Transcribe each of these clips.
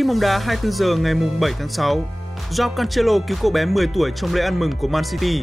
Tin bóng đá 24 giờ ngày 7 tháng 6, Joao Cancelo cứu cậu bé 10 tuổi trong lễ ăn mừng của Man City.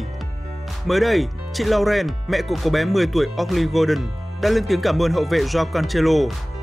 Mới đây, chị Lauren, mẹ của cậu bé 10 tuổi Oakley Gordon, đã lên tiếng cảm ơn hậu vệ Joao Cancelo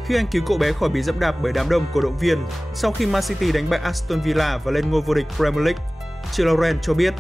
khi anh cứu cậu bé khỏi bị dẫm đạp bởi đám đông cổ động viên sau khi Man City đánh bại Aston Villa và lên ngôi vô địch Premier League. Chị Lauren cho biết,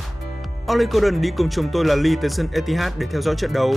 Oakley Gordon đi cùng chồng tôi là Lee tới sân Etihad để theo dõi trận đấu.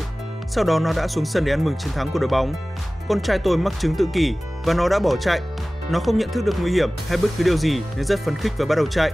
Sau đó nó đã xuống sân để ăn mừng chiến thắng của đội bóng. Con trai tôi mắc chứng tự kỷ và nó đã bỏ chạy nó không nhận thức được nguy hiểm hay bất cứ điều gì nên rất phấn khích và bắt đầu chạy.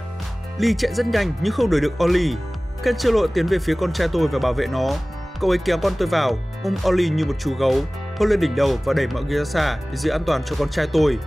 Lee chạy rất nhanh nhưng không đuổi được Ollie. Cancelo tiến về phía con trai tôi và bảo vệ nó. Cậu ấy kéo con tôi vào, ôm Ollie như một chú gấu, hôn lên đỉnh đầu và đẩy mọi người ra xa để giữ an toàn cho con trai tôi.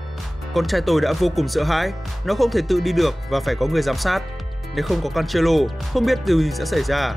Con trai tôi đã vô cùng sợ hãi, nó không thể tự đi được và phải có người giám sát. Nếu không có Cancelo, không biết điều gì sẽ xảy ra.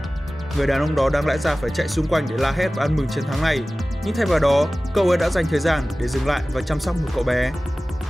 Người đàn ông đó đang lẽ ra phải chạy xung quanh để la hét và ăn mừng chiến thắng này, nhưng thay vào đó, cậu ấy đã dành thời gian để dừng lại và chăm sóc một cậu bé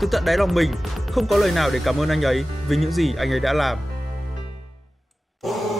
từ tận đáy lòng mình, không có lời nào để cảm ơn anh ấy vì những gì anh ấy đã làm.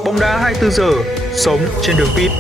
Bóng đá 24 giờ, sống trên đường pit.